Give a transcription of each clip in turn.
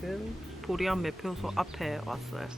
지금 보리안 매표소 앞에 왔어요.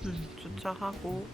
주차하고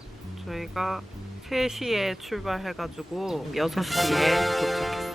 저희가 3시에 출발해가지고 6시에 도착했습니다.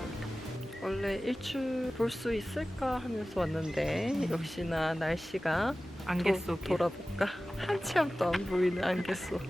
원래 일출 볼 수 있을까 하면서 왔는데 역시나 날씨가 안개 도- 속에 돌아볼까? 한치 앞도 안 보이는 안개 속.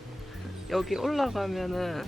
여기 올라가면은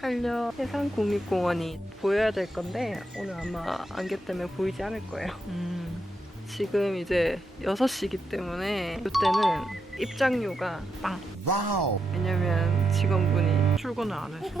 한려 해상국립공원이 보여야 될 건데 오늘 아마 안개 때문에 보이지 않을 거예요. 음. 지금 이제 6시기 때문에 이때는 입장료가 빵. Wow. 왜냐면 직원분이 출근을 안 해서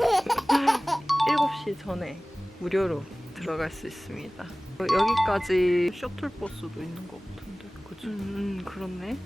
7시 전에 무료로 들어갈 수 있습니다. 어, 여기까지 셔틀버스도 있는 것 같은데 그죠? 음, 그렇네.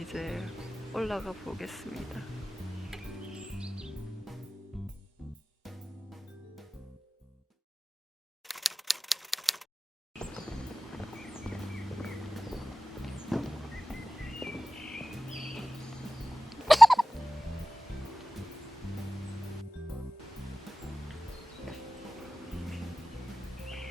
이제 올라가 보겠습니다.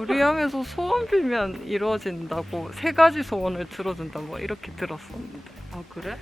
우리 하면서 소원 빌면 이루어진다고 세 가지 소원을 들어준다 뭐 이렇게 들었었는데 아 그래?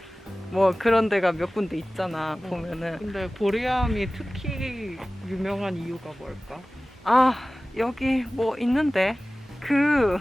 뭐 그런 데가 몇 군데 있잖아 어. 보면은 근데 보리암이 특히 유명한 이유가 뭘까? 아 여기 뭐 있는데 그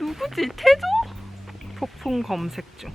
누구지 태조 폭풍 검색 중.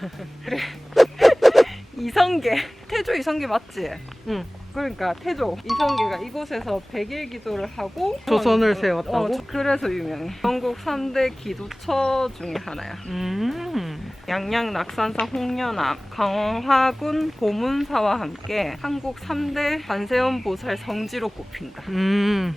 이성계 태조 이성계 맞지? 응. 그러니까 태조 이성계가 이곳에서 백일 기도를 하고 조선을 어, 세웠다고? 어, 그래서 유명해 전국 3대 기도처 중에 하나야 음. 양양 낙산사 홍련암, 강화군 보문사와 함께 한국 3대 관세음 보살 성지로 꼽힌다. 음.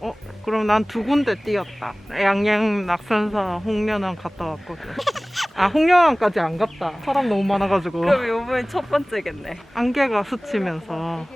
어, 그럼 난 두 군데 뛰었다. 양양 낙산사 홍련암 갔다 왔거든. 아, 홍련암까지 안 갔다. 사람 너무 많아가지고. 그럼 요번에 첫 번째겠네. 안개가 스치면서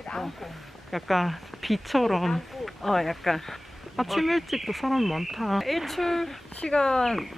약간 비처럼 어, 약간 아침 일찍도 사람 많다. 일출 시간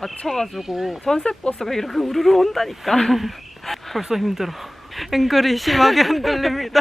맞춰가지고 전세 버스가 이렇게 우르르 온다니까. 벌써 힘들어. 앵글이 심하게 흔들립니다.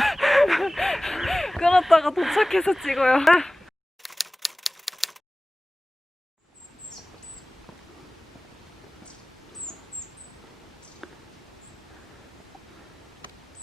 끊었다가 도착해서 찍어요.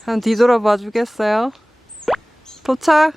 한 뒤돌아봐 주겠어요? 도착!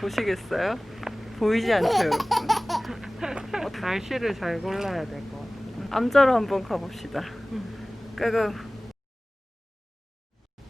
보시겠어요? 보이지 않죠, 여러분? 어, 날씨를 잘 골라야 될 것 같아. 암자로 한번 가봅시다. 끄고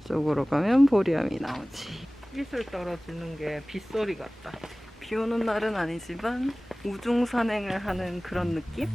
쪽으로 가면 보리암이 나오지. 이슬 떨어지는 게 빗소리 같다. 비 오는 날은 아니지만 우중 산행을 하는 그런 느낌?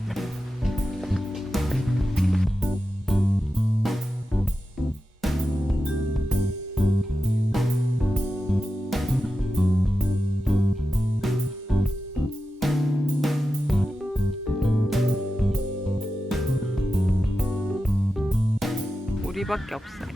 우리밖에 없어요.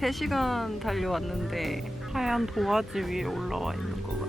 3시간 달려왔는데 하얀 도화지 위에 올라와 있는 것 같아.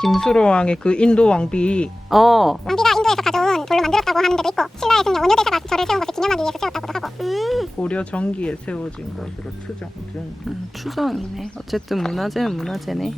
김수로 왕의 그 인도 왕비 어 왕비가 인도에서 가져온 돌로 만들었다고 하는 데도 있고 신라의 승려 원효대사가 절을 세운 것을 기념하기 위해서 세웠다고도 하고 음 고려 정기에 세워진 것으로 추정 중. 음, 추정이네. 어쨌든 문화재는 문화재네.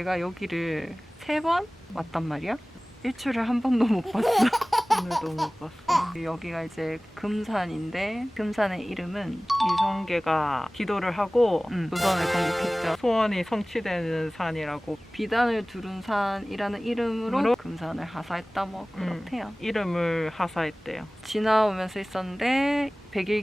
내가 여기를 세 번 왔단 말이야. 일출을 한 번도 못 봤어. 오늘도 못 봤어. 여기가 이제 금산인데 금산의 이름은 이성계가 기도를 하고 음. 조선을 건국했죠. 소원이 성취되는 산이라고 비단을 두른 산이라는 이름으로 으로? 금산을 하사했다 뭐 음. 그렇대요. 이름을 하사했대요. 지나오면서 있었는데 백일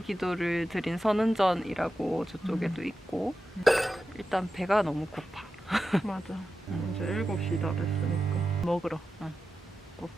기도를 드린 선은전이라고 저쪽에도 있고 일단 배가 너무 고파. 맞아. 이제 7시 다 됐으니까. 먹으러. 응. 고.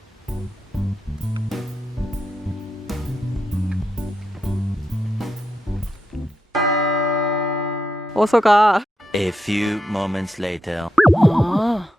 어서 가. A few moments later. 아,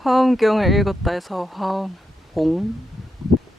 화엄경을 읽었다 해서 화엄 봉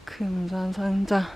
금산상자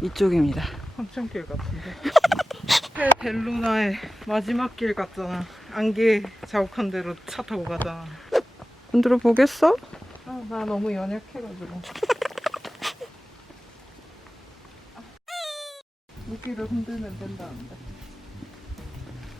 이쪽입니다. 한참길 같은데. 벨루나의 마지막 길 같잖아. 안개 자욱한 대로 차 타고 가잖아. 흔들어 보겠어? 아, 나 너무 연약해가지고. 무기를 흔들면 된다는데.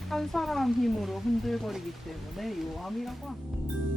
한 사람 힘으로 흔들거리기 때문에 요암이라고 합니다.